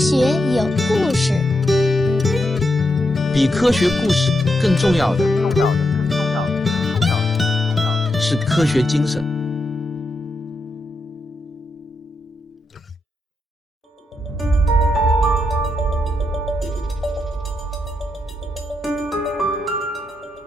学有故事，比科学故事更重要的，重要的，更重要的，更重要的，重要的。是科学精神。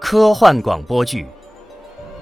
科幻广播剧《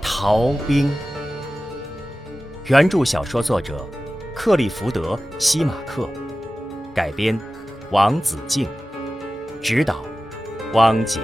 逃兵》，原著小说作者克利福德·西马克，改编王子敬，指导汪杰。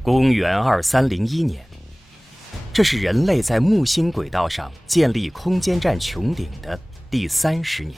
公元二三零一年，这是人类在木星轨道上建立空间站穹顶的第三十年。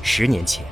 十年前，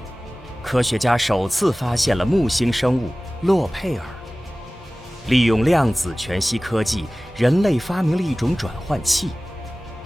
科学家首次发现了木星生物洛佩尔。利用量子全息科技，人类发明了一种转换器，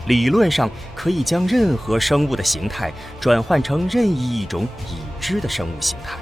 理论上可以将任何生物的形态转换成任意一种已知的生物形态。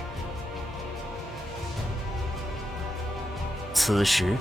此时，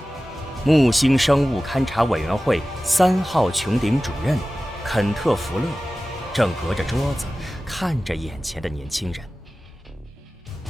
木星生物勘察委员会三号穹顶主任肯特·福勒正隔着桌子看着眼前的年轻人。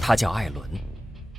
他叫艾伦，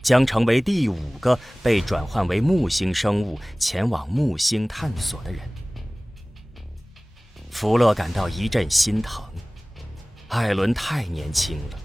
将成为第五个被转换为木星生物前往木星探索的人。福勒感到一阵心疼，艾伦太年轻了，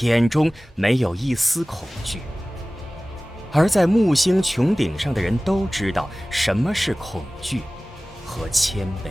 眼中没有一丝恐惧。而在木星穹顶上的人都知道什么是恐惧和谦卑。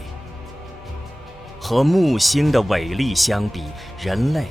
和木星的伟力相比，人类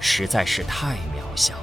实在是太渺小了。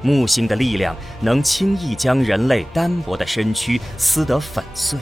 木星的力量能轻易将人类单薄的身躯撕得粉碎。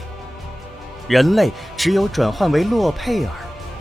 人类只有转换为洛佩尔，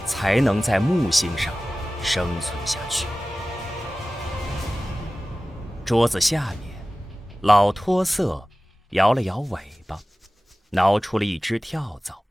才能在木星上生存下去。桌子下面。老托瑟摇了摇尾巴，挠出了一只跳蚤，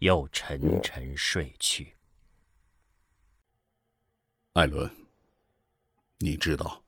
又沉沉睡去。艾伦，你知道，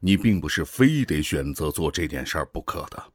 你并不是非得选择做这件事儿不可的。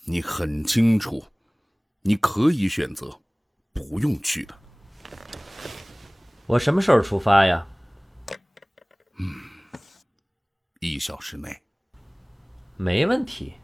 你很清楚，你可以选择不用去的。我什么时候出发呀？嗯，一小时内。没问题。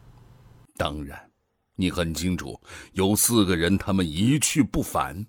当然，你很清楚，有四个人，他们一去不返。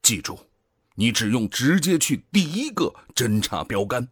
记住，你只用直接去第一个侦察标杆，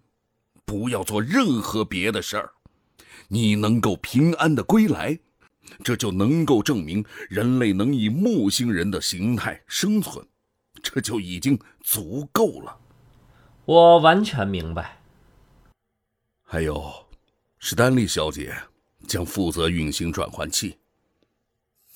不要做任何别的事儿。你能够平安的归来，这就能够证明人类能以木星人的形态生存，这就已经足够了。我完全明白。还有。史丹利小姐将负责运行转换器，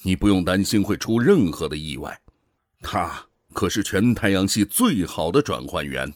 你不用担心会出任何的意外。她可是全太阳系最好的转换员。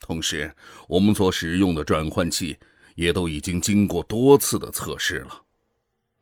同时，我们所使用的转换器也都已经经过多次的测试了，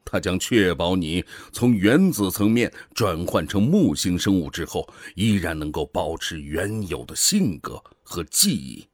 它将确保你从原子层面转换成木星生物之后，依然能够保持原有的性格和记忆。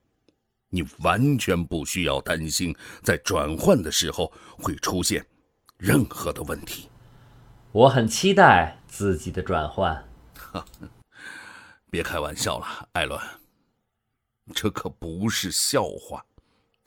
你完全不需要担心，在转换的时候会出现任何的问题。我很期待自己的转换。别开玩笑了，艾伦，这可不是笑话，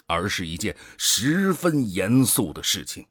而是一件十分严肃的事情。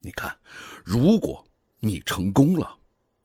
你看，如果你成功了，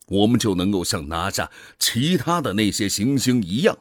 我们就能够像拿下其他的那些行星一样。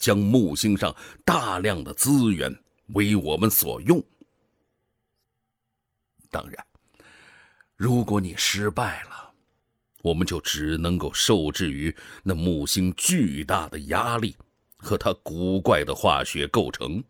将木星上大量的资源为我们所用。当然，如果你失败了，我们就只能够受制于那木星巨大的压力和它古怪的化学构成，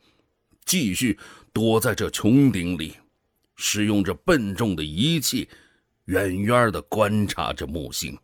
继续躲在这穹顶里，使用着笨重的仪器，远远的观察着木星。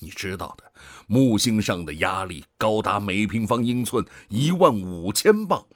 你知道的，木星上的压力高达每平方英寸一万五千磅，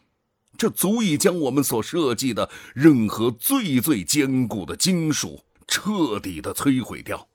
这足以将我们所设计的任何最最坚固的金属彻底的摧毁掉。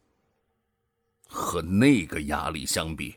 和那个压力相比，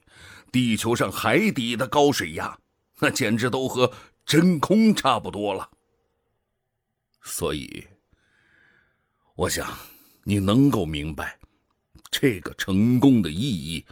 地球上海底的高水压，那简直都和真空差不多了。所以，我想你能够明白，这个成功的意义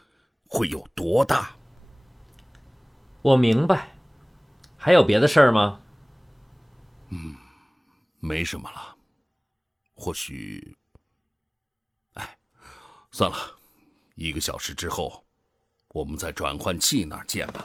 会有多大。我明白。还有别的事儿吗？嗯，没什么了。或许，哎，算了，一个小时之后，我们在转换器那儿见吧。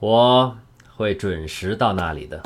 我会准时到那里的。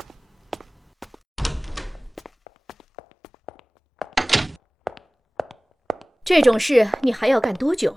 这种事你还要干多久？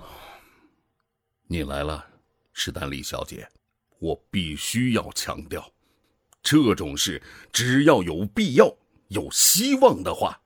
你来了，史丹利小姐，我必须要强调，这种事只要有必要、有希望的话，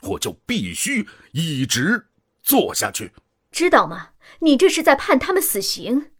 我就必须一直做下去。知道吗？你这是在判他们死刑。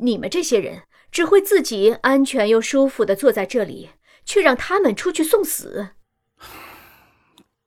你们这些人只会自己安全又舒服的坐在这里，却让他们出去送死。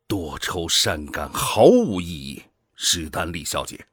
多愁善感毫无意义。史丹利小姐，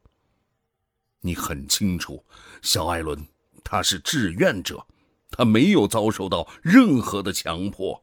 你很清楚，小艾伦他是志愿者，他没有遭受到任何的强迫。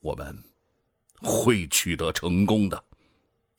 我们会取得成功的，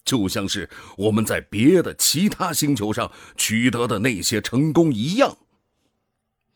就像是我们在别的其他星球上取得的那些成功一样。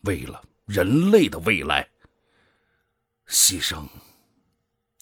为了人类的未来，牺牲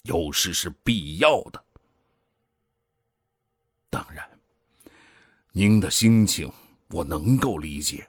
有时是必要的。当然，您的心情我能够理解，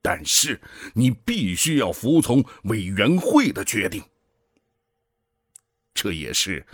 但是你必须要服从委员会的决定，这也是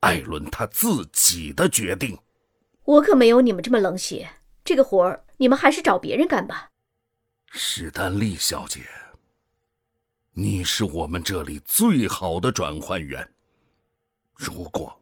艾伦他自己的决定。我可没有你们这么冷血，这个活儿你们还是找别人干吧。史丹利小姐，你是我们这里最好的转换员，如果。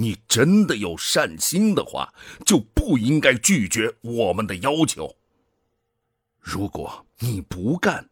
你真的有善心的话，就不应该拒绝我们的要求。如果你不干，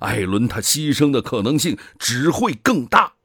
艾伦他牺牲的可能性只会更大。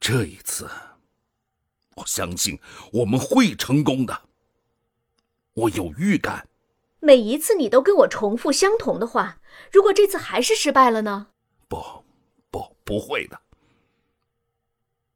这一次，我相信我们会成功的。我有预感。每一次你都跟我重复相同的话，如果这次还是失败了呢？不，不，不会的。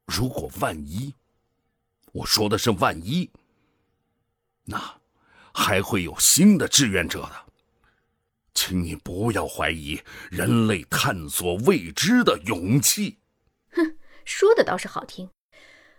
如果万一……我说的是万一，那还会有新的志愿者的，请你不要怀疑人类探索未知的勇气。哼，说的倒是好听，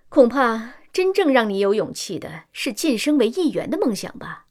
恐怕真正让你有勇气的是晋升为议员的梦想吧？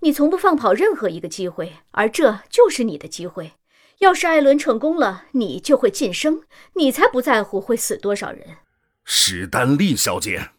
你从不放跑任何一个机会，而这就是你的机会。要是艾伦成功了，你就会晋升，你才不在乎会死多少人。史丹利小姐。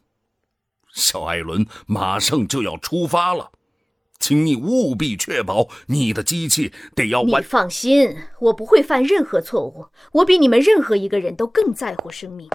小艾伦马上就要出发了，请你务必确保你的机器得要完。你放心，我不会犯任何错误。我比你们任何一个人都更在乎生命。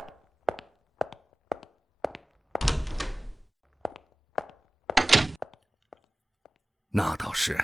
那倒是，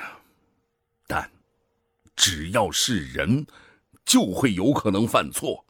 但只要是人，就会有可能犯错。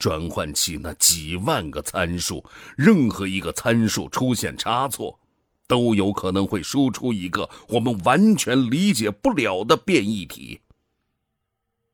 转换器那几万个参数，任何一个参数出现差错，都有可能会输出一个我们完全理解不了的变异体。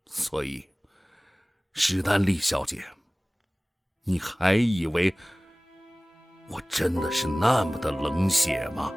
所以，史丹利小姐，你还以为我真的是那么的冷血吗？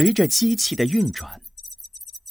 随着机器的运转，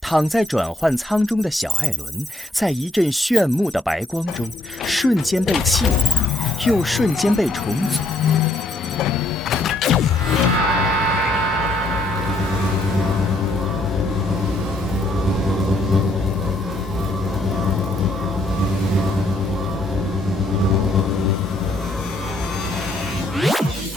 躺在转换舱中的小艾伦，在一阵炫目的白光中，瞬间被气化，又瞬间被重组。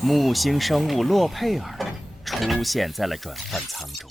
木星生物洛佩尔。出现在了转换舱中。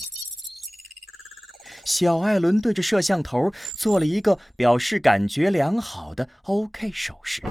小艾伦对着摄像头做了一个表示感觉良好的 OK 手势。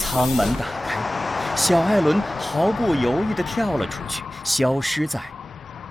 舱门打开，小艾伦毫不犹豫地跳了出去，消失在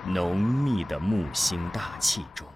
浓密的木星大气中。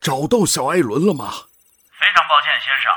找到小艾伦了吗？非常抱歉，先生，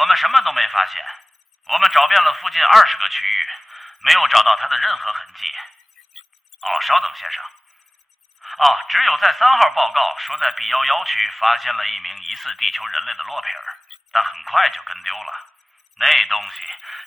我们什么都没发现。我们找遍了附近二十个区域，没有找到他的任何痕迹。哦，稍等，先生。哦，只有在三号报告说在 B 幺幺区发现了一名疑似地球人类的洛佩尔，但很快就跟丢了。那东西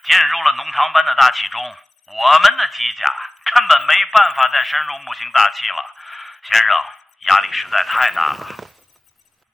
进入了浓汤般的大气中，我们的机甲根本没办法再深入木星大气了。先生，压力实在太大了。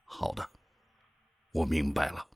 好的，我明白了。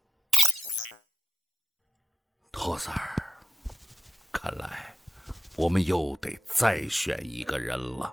托斯尔，看来我们又得再选一个人了。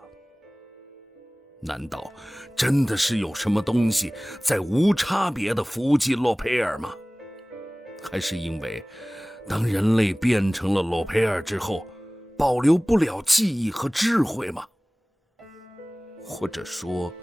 难道真的是有什么东西在无差别的伏击洛佩尔吗？还是因为当人类变成了洛佩尔之后，保留不了记忆和智慧吗？或者说，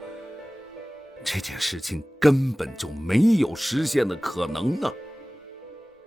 这件事情根本就没有实现的可能呢？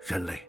人类。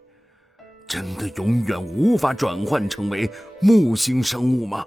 真的永远无法转换成为木星生物吗？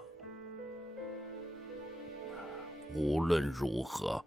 无论如何，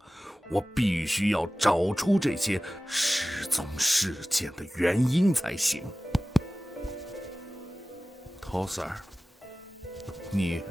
我必须要找出这些失踪事件的原因才行。托斯尔，你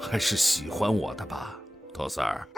还是喜欢我的吧，托斯尔？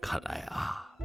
看来啊，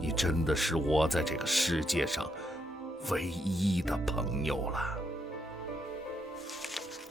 你真的是我在这个世界上。唯一的朋友了。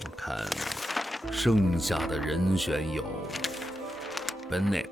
我看剩下的人选有 Bennett，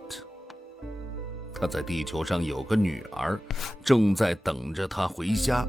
他在地球上有个女儿，正在等着他回家。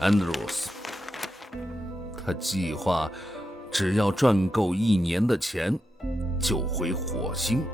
Andrews，他计划只要赚够一年的钱，就回火星。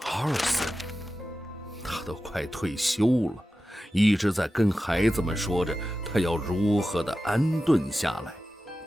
Harrison。都快退休了，一直在跟孩子们说着他要如何的安顿下来，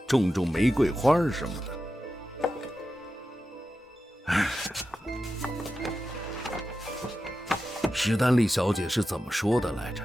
种种玫瑰花什么的。唉，史丹利小姐是怎么说的来着？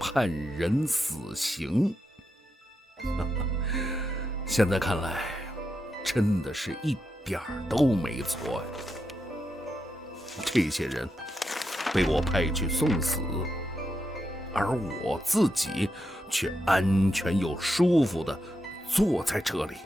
判人死刑。现在看来，真的是一点儿都没错呀。这些人。被我派去送死，而我自己却安全又舒服的坐在这里。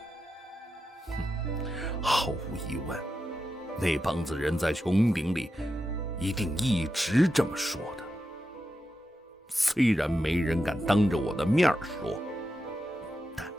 毫无疑问，那帮子人在穹顶里一定一直这么说的。虽然没人敢当着我的面说，但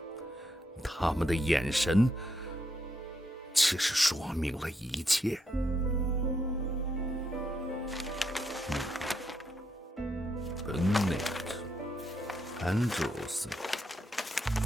他们的眼神其实说明了一切。Bennett、Andrews、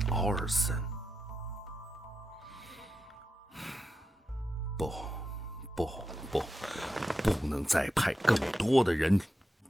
Orson，不，不，不，不能再派更多的人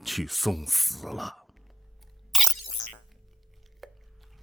去送死了。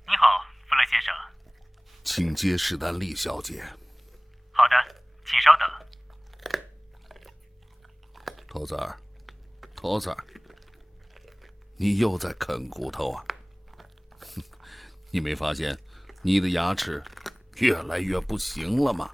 你好，弗勒先生，请接史丹利小姐。好的，请稍等。托子儿，托子儿。你又在啃骨头啊？你没发现你的牙齿越来越不行了吗？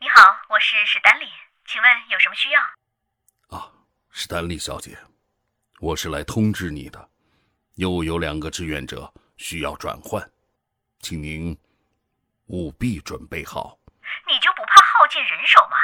你好，我是史丹利，请问有什么需要？啊，史丹利小姐，我是来通知你的，又有两个志愿者需要转换，请您务必准备好。你就不怕耗尽人手吗？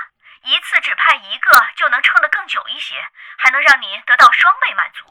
一次只派一个就能撑得更久一些，还能让你得到双倍满足。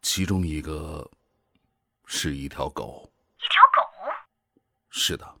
其中一个是一条狗，一条狗，是的，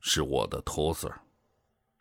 是我的托斯尔。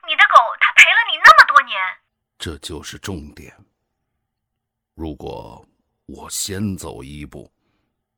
你的狗，它陪了你那么多年，这就是重点。如果我先走一步，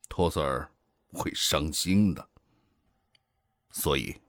托斯尔会伤心的，所以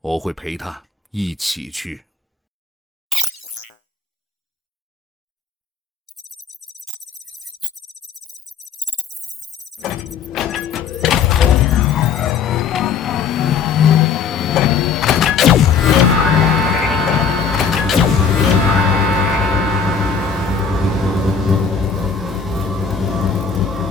我会陪他一起去。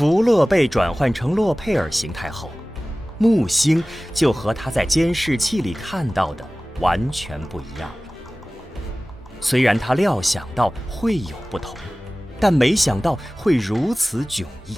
福勒被转换成洛佩尔形态后，木星就和他在监视器里看到的完全不一样了。虽然他料想到会有不同，但没想到会如此迥异。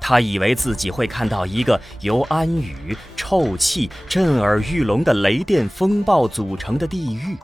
他以为自己会看到一个由安雨、臭气、震耳欲聋的雷电风暴组成的地狱。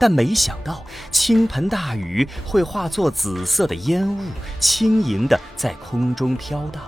但没想到，倾盆大雨会化作紫色的烟雾，轻盈地在空中飘荡。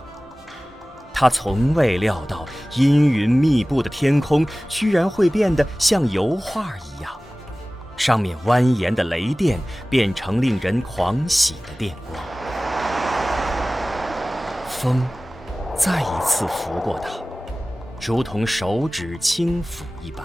他从未料到，阴云密布的天空居然会变得像油画一样，上面蜿蜒的雷电变成令人狂喜的电光。风再一次拂过他，如同手指轻抚一般。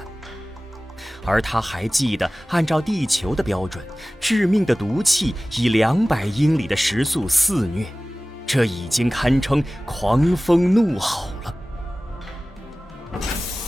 而他还记得，按照地球的标准，致命的毒气以两百英里的时速肆虐，这已经堪称狂风怒吼了。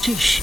这时，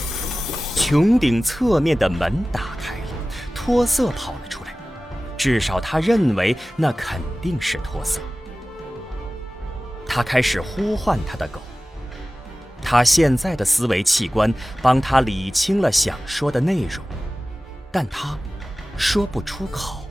穹顶侧面的门打开了，托瑟跑了出来。至少他认为那肯定是托瑟。他开始呼唤他的狗。他现在的思维器官帮他理清了想说的内容，但他说不出口，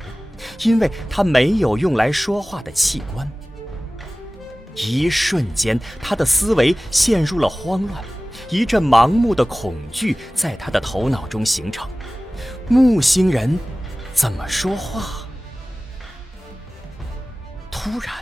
因为他没有用来说话的器官。一瞬间，他的思维陷入了慌乱，一阵盲目的恐惧在他的头脑中形成。木星人怎么说话？突然，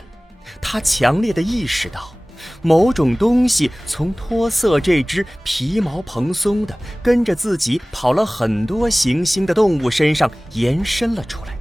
他强烈的意识到。某种东西从托色这只皮毛蓬松的、跟着自己跑了很多行星的动物身上延伸了出来，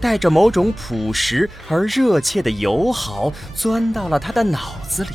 带着某种朴实而热切的友好，钻到了他的脑子里。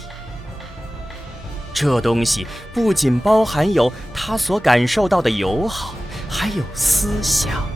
这东西不仅包含有他所感受到的友好，还有思想。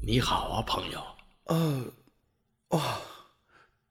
你好啊，朋友。呃，哦，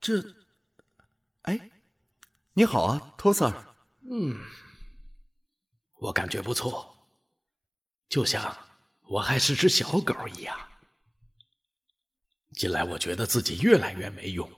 这，哎。你好啊，托瑟尔。嗯，我感觉不错，就像我还是只小狗一样。近来我觉得自己越来越没用，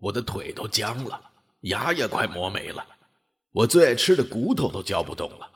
我的腿都僵了，牙也快磨没了，我最爱吃的骨头都嚼不动了。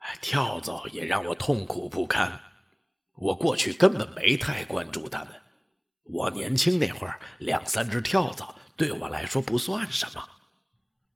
哎，跳蚤也让我痛苦不堪。我过去根本没太关注它们，我年轻那会儿，两三只跳蚤对我来说不算什么。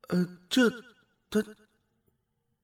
呃，这，他，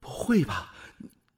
不会吧？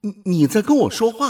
你你在跟我说话？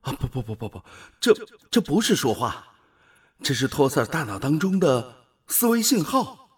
啊，不不不不不，这这不是说话，这是托瑟大脑当中的思维信号，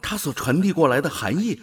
他所传递过来的含义，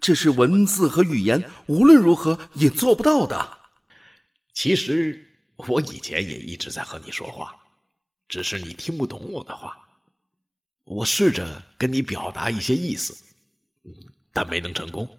这是文字和语言无论如何也做不到的。其实我以前也一直在和你说话，只是你听不懂我的话。我试着跟你表达一些意思。但没能成功。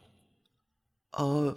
呃，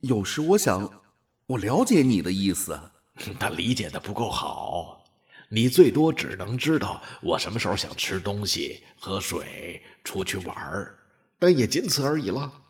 有时我想，我了解你的意思，但理解的不够好。你最多只能知道我什么时候想吃东西、喝水、出去玩儿，但也仅此而已了。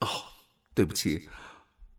哦，对不起，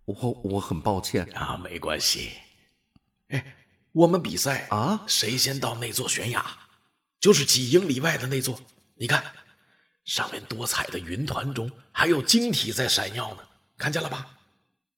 我我很抱歉啊，没关系。哎，我们比赛啊，谁先到那座悬崖？就是几英里外的那座。你看。上面多彩的云团中还有晶体在闪耀呢，看见了吧？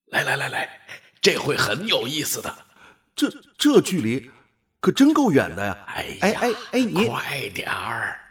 来来来来，这会很有意思的。这这距离可真够远的呀！哎哎哎哎，你快点儿！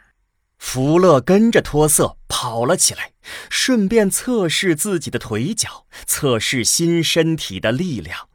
福乐跟着托瑟跑了起来，顺便测试自己的腿脚，测试新身体的力量。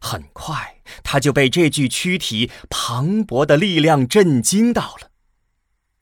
很快，他就被这具躯体磅礴的力量震惊到了。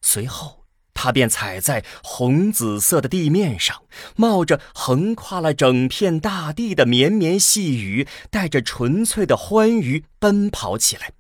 随后。他便踩在红紫色的地面上，冒着横跨了整片大地的绵绵细雨，带着纯粹的欢愉奔跑起来。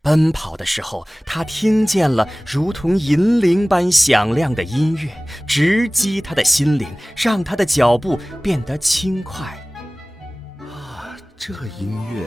奔跑的时候，他听见了如同银铃般响亮的音乐，直击他的心灵，让他的脚步变得轻快。啊，这音乐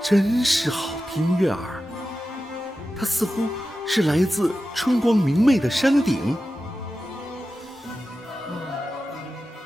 真是好听悦耳。它似乎是来自春光明媚的山顶。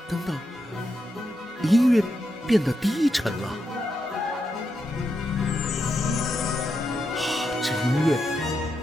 等等，音乐变得低沉了。这音乐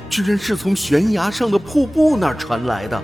居然是从悬崖上的瀑布那儿传来的。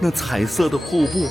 那彩色的瀑布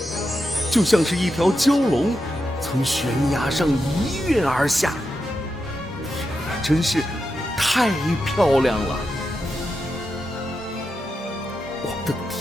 就像是一条蛟龙，从悬崖上一跃而下。真是太漂亮了！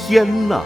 天哪！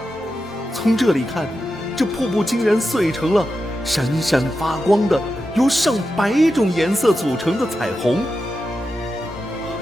从这里看，这瀑布竟然碎成了闪闪发光的、由上百种颜色组成的彩虹。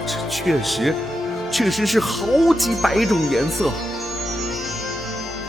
这确实，确实是好几百种颜色。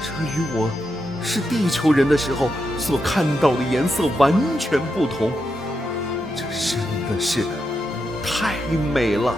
这与我是地球人的时候所看到的颜色完全不同。这真的是太美了，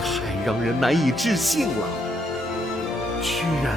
太让人难以置信了。居然，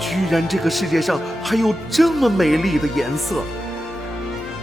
居然这个世界上还有这么美丽的颜色。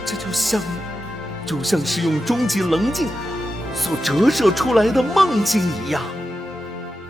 这就像，就像是用终极棱镜。所折射出来的梦境一样。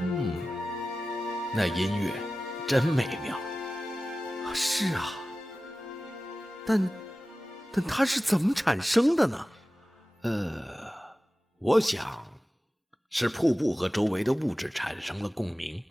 嗯，那音乐真美妙。是啊，但但它是怎么产生的呢？呃，我想是瀑布和周围的物质产生了共鸣，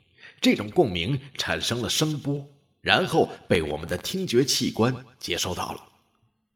这种共鸣产生了声波，然后被我们的听觉器官接收到了。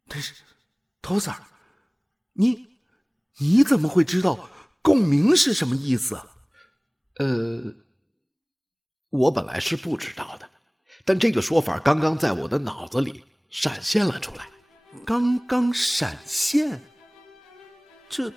但是，头 Sir，你。你怎么会知道共鸣是什么意思？呃，我本来是不知道的，但这个说法刚刚在我的脑子里闪现了出来。刚刚闪现？这……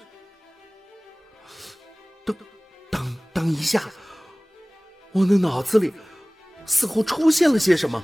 等、等、等一下，我的脑子里似乎出现了些什么？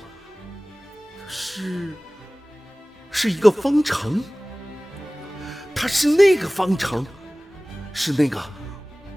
是……是一个方程。它是那个方程，是那个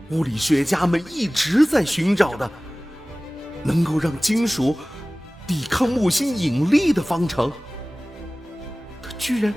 物理学家们一直在寻找的，能够让金属抵抗木星引力的方程。它居然，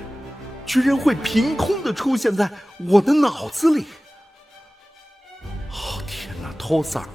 居然会凭空的出现在我的脑子里！哦天哪，托萨尔，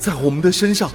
在我们的身上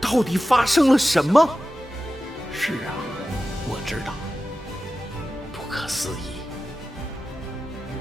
到底发生了什么？是啊，我知道，不可思议。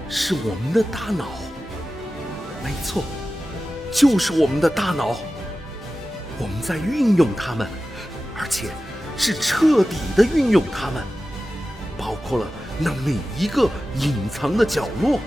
是我们的大脑，没错，就是我们的大脑。我们在运用它们，而且是彻底的运用它们，包括了那每一个隐藏的角落。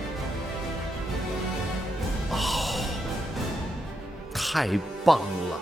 太棒了！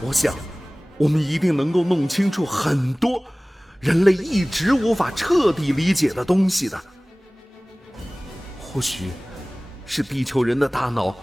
我想，我们一定能够弄清楚很多人类一直无法彻底理解的东西的。或许，是地球人的大脑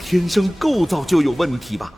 天生构造就有问题吧，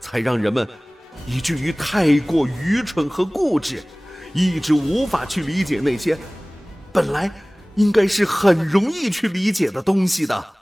才让人们以至于太过愚蠢和固执，一直无法去理解那些本来应该是很容易去理解的东西的。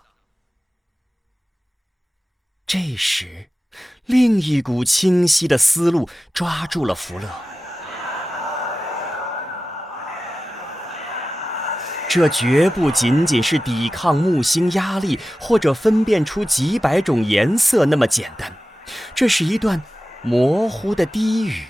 这时，另一股清晰的思路抓住了福乐。这绝不仅仅是抵抗木星压力或者分辨出几百种颜色那么简单，这是一段模糊的低语，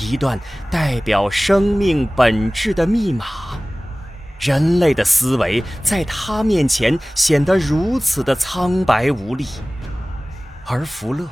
一段代表生命本质的密码。人类的思维在他面前显得如此的苍白无力，而福勒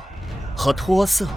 和托瑟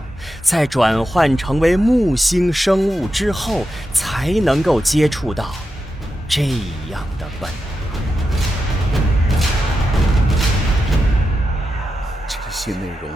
在转换成为木星生物之后，才能够接触到。这样的本，这些内容，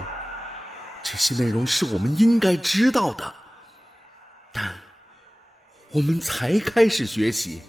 这些内容是我们应该知道的，但我们才开始学习，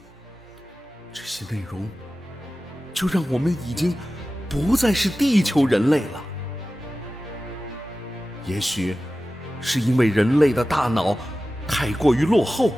这些内容就让我们已经不再是地球人类了。也许是因为人类的大脑太过于落后。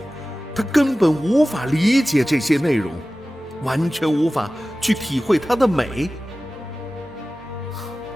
他根本无法理解这些内容，完全无法去体会它的美。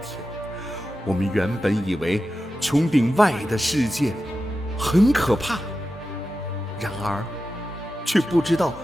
天，我们原本以为穹顶外的世界很可怕，然而却不知道，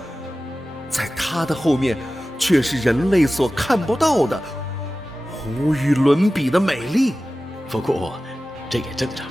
在它的后面却是人类所看不到的无与伦比的美丽。不过，这也正常。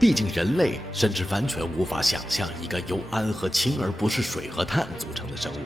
毕竟，人类甚至完全无法想象一个由氨和氢而不是水和碳组成的生物，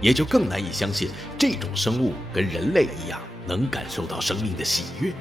也就更难以相信这种生物跟人类一样能感受到生命的喜悦。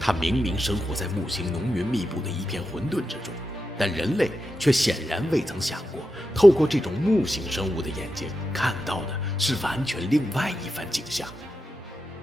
它明明生活在木星浓云密布的一片混沌之中，但人类却显然未曾想过，透过这种木星生物的眼睛看到的是完全另外一番景象。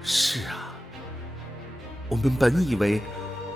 是啊，我们本以为。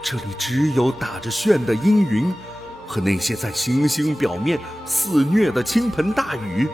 这里只有打着旋的阴云，和那些在行星表面肆虐的倾盆大雨。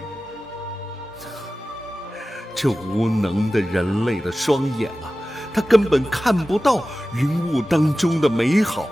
这无能的人类的双眼啊，他根本看不到云雾当中的美好，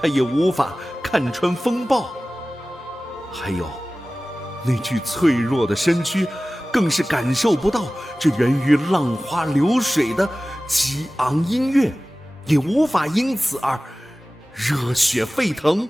他也无法看穿风暴。还有，那具脆弱的身躯，更是感受不到这源于浪花流水的激昂音乐。也无法因此而热血沸腾。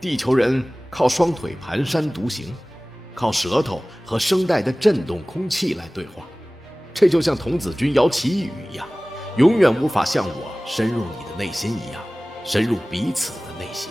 地球人靠双腿蹒跚独行，靠舌头和声带的震动空气来对话，这就像童子军摇旗语一样，永远无法像我深入你的内心一样，深入彼此的内心，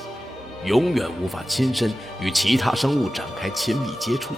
永远无法亲身与其他生物展开亲密接触。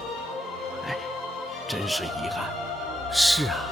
哎，真是遗憾。是啊，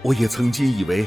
我也曾经以为。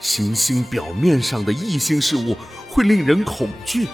行星表面上的异性事物会令人恐惧，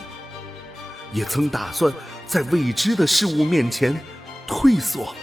也曾打算在未知的事物面前退缩。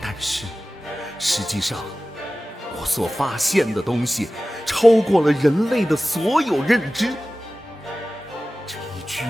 但是，实际上，我所发现的东西超过了人类的所有认知。这一具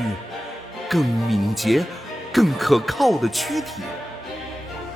更敏捷、更可靠的躯体，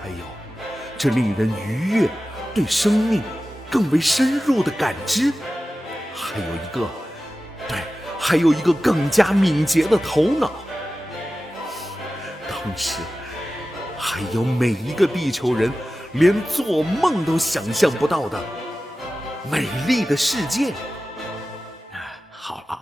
还有这令人愉悦、对生命。更为深入的感知，还有一个，对，还有一个更加敏捷的头脑，同时，还有每一个地球人连做梦都想象不到的美丽的世界。好了，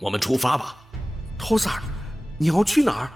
我们出发吧。托萨尔，你要去哪儿？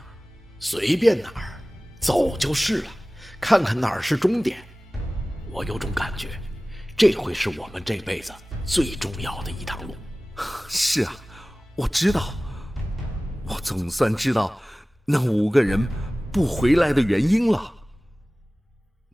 随便哪儿，走就是了。看看哪儿是终点。我有种感觉。这会是我们这辈子最重要的一趟路。是啊，我知道，我总算知道那五个人不回来的原因了。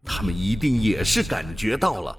他们一定也是感觉到了，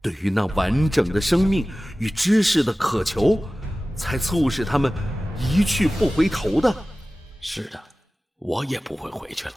对于那完整的生命与知识的渴求，才促使他们一去不回头的。是的，我也不会回去了。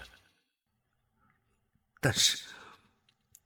但是。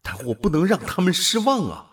但我不能让他们失望啊！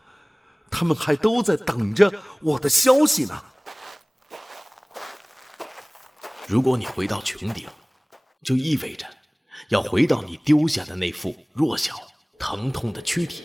他们还都在等着我的消息呢。如果你回到穹顶，就意味着要回到你丢下的那副弱小、疼痛的躯体，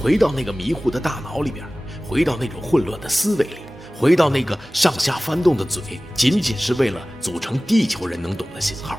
回到那个迷糊的大脑里边，回到那种混乱的思维里，回到那个上下翻动的嘴，仅仅是为了组成地球人能懂的信号。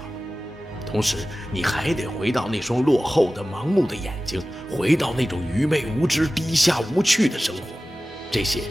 同时，你还得回到那双落后的、盲目的眼睛，回到那种愚昧无知、低下无趣的生活。这些，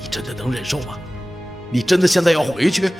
你真的能忍受吗？你真的现在要回去？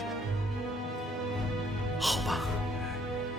好吧，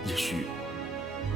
也许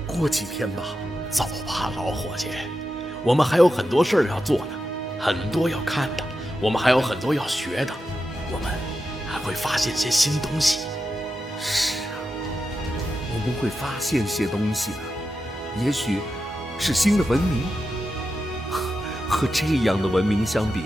过几天吧。走吧，老伙计，我们还有很多事儿要做呢，很多要看的，我们还有很多要学的，我们还会发现些新东西。是。不会发现些东西呢？也许是新的文明。和这样的文明相比，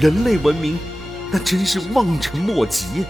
人类文明那真是望尘莫及。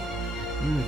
嗯，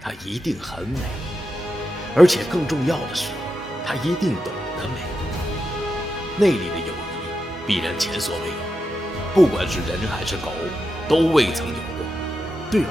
它一定很美，而且更重要的是，它一定懂得美。那里的友谊必然前所未有，不管是人还是狗，都未曾有过。对了，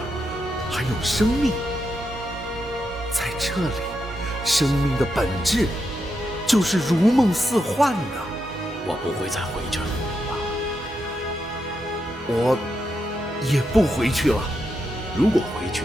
还有生命。这里，生命的本质就是如梦似幻的。我不会再回去了，我也不回去了。如果回去，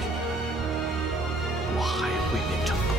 我还会变成狗。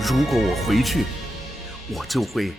如果我回去，我就会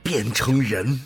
变成人。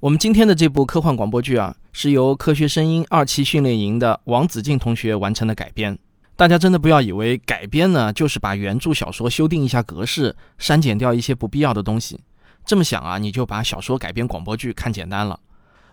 我们今天的这部科幻广播剧啊，是由科学声音二期训练营的王子敬同学完成的改编。大家真的不要以为改编呢，就是把原著小说修订一下格式，删减掉一些不必要的东西。这么想啊，你就把小说改编广播剧看简单了。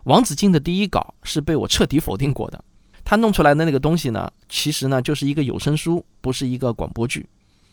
王子敬的第一稿是被我彻底否定过的，他弄出来的那个东西呢，其实呢就是一个有声书，不是一个广播剧。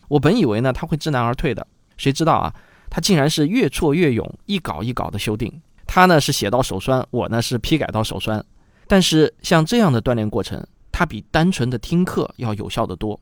我本以为呢他会知难而退的，谁知道啊，他竟然是越挫越勇，一稿一稿的修订。他呢是写到手酸，我呢是批改到手酸。但是像这样的锻炼过程，它比单纯的听课要有效的多。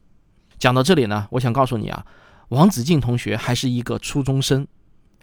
讲到这里呢，我想告诉你啊，王子敬同学还是一个初中生，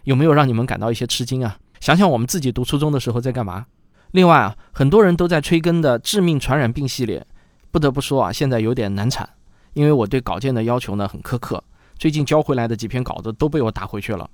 有没有让你们感到一些吃惊啊？想想我们自己读初中的时候在干嘛？另外啊，很多人都在催更的致命传染病系列，不得不说啊，现在有点难产。因为我对稿件的要求呢很苛刻，最近交回来的几篇稿子都被我打回去了。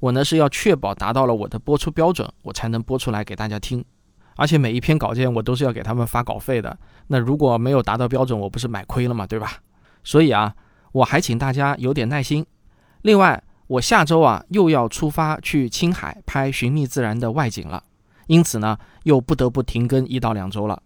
我呢是要确保达到了我的播出标准，我才能播出来给大家听。而且每一篇稿件我都是要给他们发稿费的。那如果没有达到标准，我不是买亏了吗？对吧？所以啊，我还请大家有点耐心。另外，我下周啊又要出发去青海拍《寻觅自然》的外景了，因此呢又不得不停更一到两周了。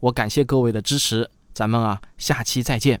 我感谢各位的支持，咱们啊下期再见。